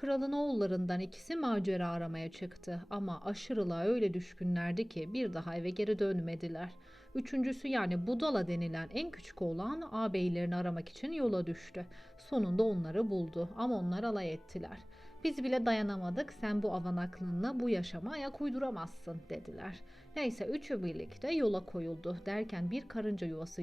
Kralın oğullarından ikisi macera aramaya çıktı ama aşırılığa öyle düşkünlerdi ki bir daha eve geri dönmediler. Üçüncüsü yani Budala denilen en küçük oğlan ağabeylerini aramak için yola düştü. Sonunda onları buldu ama onlar alay ettiler. Biz bile dayanamadık sen bu avan aklınla bu yaşama ayak uyduramazsın dediler. Neyse üçü birlikte yola koyuldu derken bir karınca yuvası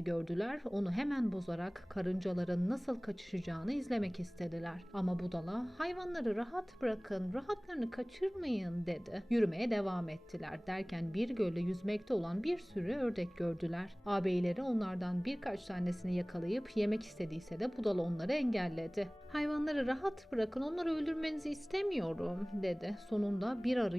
gördüler. Onu hemen bozarak karıncaların nasıl kaçışacağını izlemek istediler. Ama budala hayvanları rahat bırakın rahatlarını kaçırmayın dedi. Yürümeye devam ettiler derken bir gölde yüzmekte olan bir sürü ördek gördüler. Ağabeyleri onlardan birkaç tanesini yakalayıp yemek istediyse de budala onları engelledi. Hayvanları rahat bırakın onları öldürmenizi istemiyorum dedi. Sonunda bir arı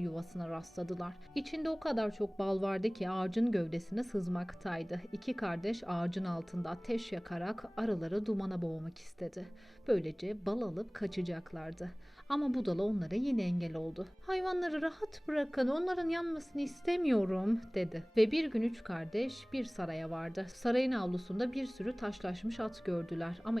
yuvasına rastladılar. İçinde o kadar çok bal vardı ki ağacın gövdesine sızmaktaydı. İki kardeş ağacın altında ateş yakarak arıları dumana boğmak istedi. Böylece bal alıp kaçacaklardı. Ama budala onlara yine engel oldu. Hayvanları rahat bırakın onların yanmasını istemiyorum dedi. Ve bir gün üç kardeş bir saraya vardı. Sarayın avlusunda bir sürü taşlaşmış at gördüler ama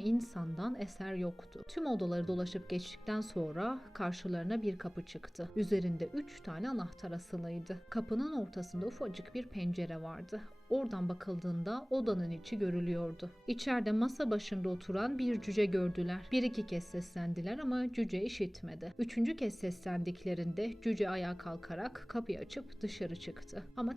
insandan eser yoktu. Tüm odaları dolaşıp geçtikten sonra karşılarına bir kapı çıktı. Üzerinde üç tane anahtar asılıydı. Kapının ortasında ufacık bir pencere vardı. Oradan bakıldığında odanın içi görülüyordu. İçeride masa başında oturan bir cüce gördüler. Bir iki kez seslendiler ama cüce işitmedi. Üçüncü kez seslendiklerinde cüce ayağa kalkarak kapıyı açıp dışarı çıktı. Ama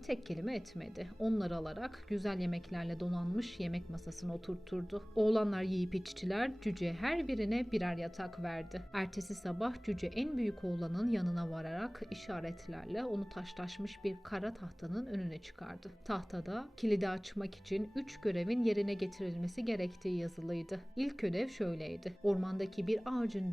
tek kelime etmedi. Onları alarak güzel yemeklerle donanmış yemek masasına oturtturdu. Oğlanlar yiyip içtiler. Cüce her birine birer yatak verdi. Ertesi sabah cüce en büyük oğlanın yanına vararak işaretlerle onu taşlaşmış bir kara tahtanın önüne çıkardı. Tahtada kilidi açmak için üç görevin yerine getirilmesi gerektiği yazılıydı. İlk ödev şöyleydi. Ormandaki bir ağacın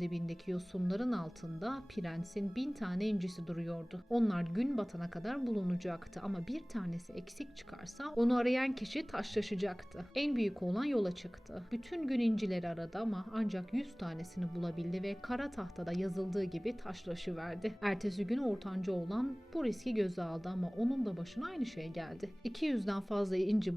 dibindeki yosunların altında prensin bin tane incisi duruyordu. Onlar gün batana kadar bulunacaktı ama bir tanesi eksik çıkarsa onu arayan kişi taşlaşacaktı. En büyük olan yola çıktı. Bütün gün incileri aradı ama ancak 100 tanesini bulabildi ve kara tahtada yazıldığı gibi taşlaşıverdi. Ertesi gün ortanca olan bu riski göze aldı ama onun da başına aynı şey geldi. 200'den fazla inci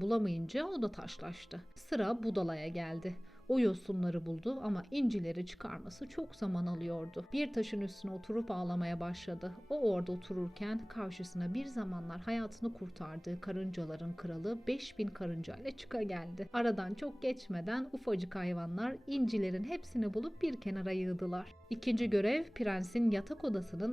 bulamayınca o da taşlaştı. Sıra budalaya geldi. O yosunları buldu ama incileri çıkarması çok zaman alıyordu. Bir taşın üstüne oturup ağlamaya başladı. O orada otururken karşısına bir zamanlar hayatını kurtardığı karıncaların kralı 5000 karıncayla çıka geldi. Aradan çok geçmeden ufacık hayvanlar incilerin hepsini bulup bir kenara yığdılar. İkinci görev prensin yatak odasının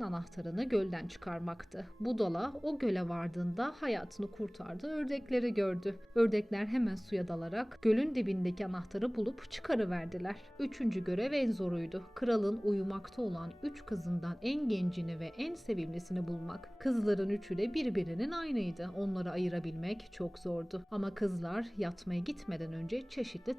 anahtarını gölden çıkarmaktı. Budala o göle vardığında hayatını kurtardığı ördekleri gördü. Ördekler hemen suya dalarak gölün dibindeki anahtarı bulup çıkarıverdiler. Üçüncü görev en zoruydu. Kralın uyumakta olan üç kızından en gencini ve en sevimlisini bulmak. Kızların üçü de birbirinin aynıydı. Onları ayırabilmek çok zordu. Ama kızlar yatmaya gitmeden önce çeşitli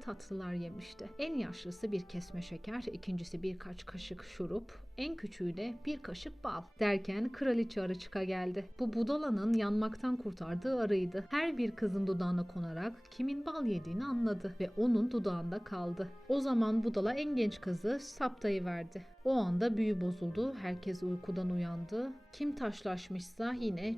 tatlılar yemişti. En yaşlısı bir kesme şeker, ikincisi birkaç kaşık şurup, en küçüğü de bir kaşık bal. Derken kraliçe arı çıka geldi. Bu budalanın yanmaktan kurtardığı arıydı. Her bir kızın dudağına konarak kimin bal yediğini anladı ve onun dudağında kaldı. O zaman budala en genç kızı saptayı verdi. O anda büyü bozuldu. Herkes uykudan uyandı. Kim taşlaşmışsa yine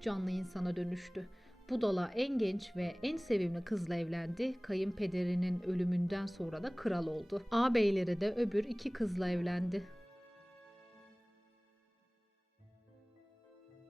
canlı insana dönüştü. Budala en genç ve en sevimli kızla evlendi. Kayınpederinin ölümünden sonra da kral oldu. Ağabeyleri de öbür iki kızla evlendi.